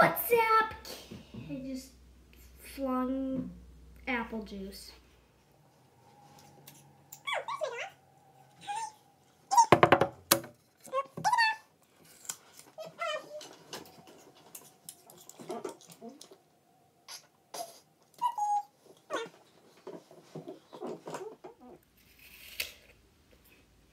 What's up? I just flung apple juice.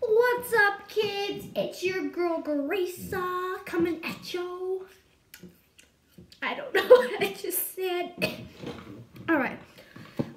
What's up, kids? It's your girl Garisa coming at you. I don't know what I just said. All right.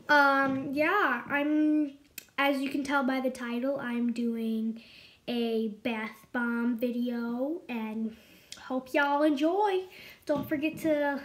Um. Yeah. I'm. As you can tell by the title, I'm doing a bath bomb video, and hope y'all enjoy. Don't forget to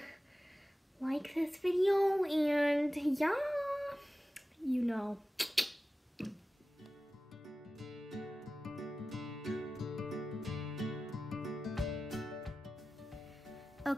like this video, and yeah, you know.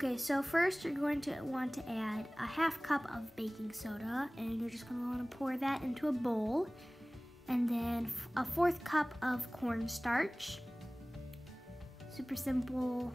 Okay, so first you're going to want to add a half cup of baking soda and you're just going to want to pour that into a bowl. And then a fourth cup of cornstarch. Super simple.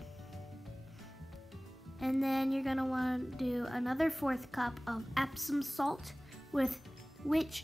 And then you're going to want to do another fourth cup of Epsom salt with which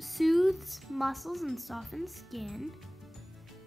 soothes muscles and softens skin.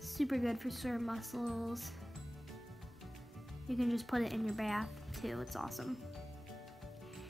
Super good for sore muscles. You can just put it in your bath too, it's awesome.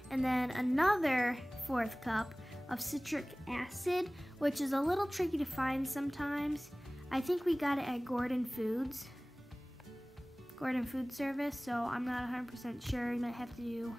And then another fourth cup of citric acid, which is a little tricky to find sometimes. I think we got it at Gordon Foods, Gordon Food Service, so I'm not 100% sure. You might have to do,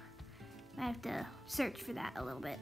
might have to search for that a little bit.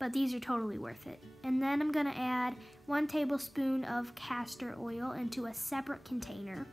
But these are totally worth it. And then I'm gonna add one tablespoon of castor oil into a separate container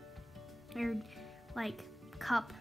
or like cup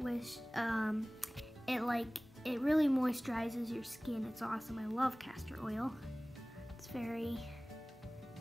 which um, it like it really moisturizes your skin. It's awesome. I love castor oil. It's very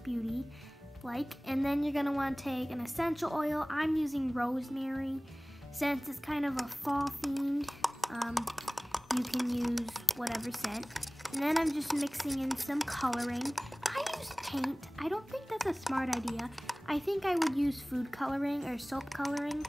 beauty like and then you're gonna want to take an essential oil. I'm using rosemary. Since it's kind of a fall themed um, you can use whatever scent. And then I'm just mixing in some coloring. I use paint I don't think that's a smart idea I think I would use food coloring or soap coloring,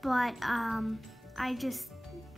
but um, I just,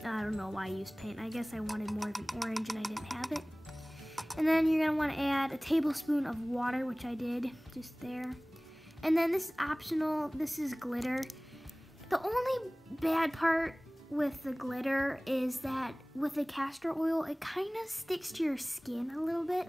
I don't know why I used paint. I guess I wanted more of an orange and I didn't have it. And then you're gonna wanna add a tablespoon of water, which I did just there. And then this is optional, this is glitter. The only bad part with the glitter is that with the castor oil, it kind of sticks to your skin a little bit.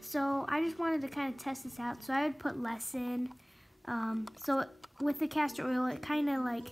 So I just wanted to kind of test this out. So I would put less in. Um, so with the castor oil, it kind of like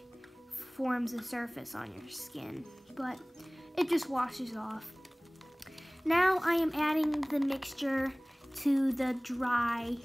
forms a surface on your skin, but it just washes off. Now I am adding the mixture to the dry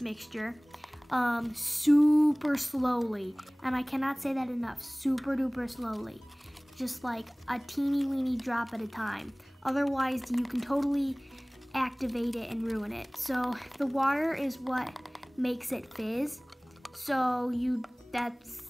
mixture um, super slowly. And I cannot say that enough, super duper slowly. Just like a teeny weeny drop at a time. Otherwise, you can totally activate it and ruin it. So the water is what makes it fizz. So you, that's,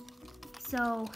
so,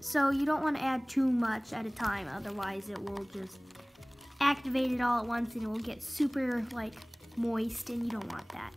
so you don't want to add too much at a time. Otherwise it will just activate it all at once and it will get super like moist and you don't want that.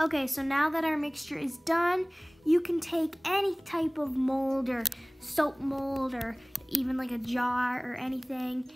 Okay, so now that our mixture is done, you can take any type of mold or soap mold or even like a jar or anything.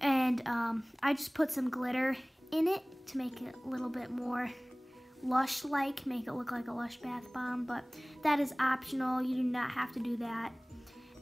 And um, I just put some glitter in it to make it a little bit more lush-like, make it look like a lush bath bomb, but that is optional. You do not have to do that.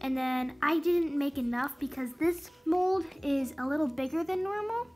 And then I didn't make enough because this mold is a little bigger than normal.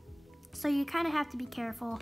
So you kind of have to be careful.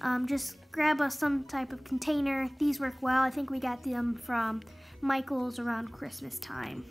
Um, just grab a, some type of container. These work well. I think we got them from Michael's around Christmas time.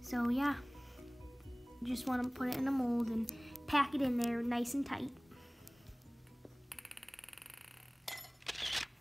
So yeah, just want to put it in a mold and pack it in there nice and tight.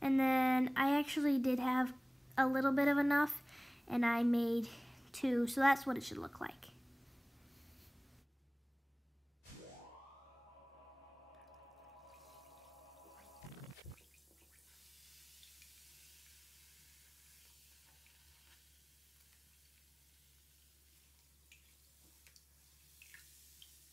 And then I actually did have a little bit of enough and I made two, so that's what it should look like.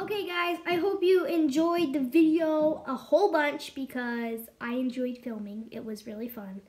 Okay guys, I hope you enjoyed the video a whole bunch because I enjoyed filming. It was really fun.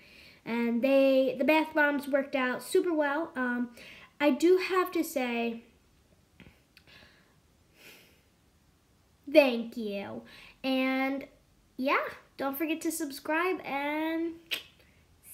And they the bath bombs worked out super well. Um, I do have to say thank you. And yeah, don't forget to subscribe and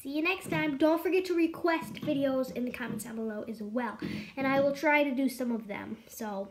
see you next time. Don't forget to request videos in the comments down below as well. And I will try to do some of them. So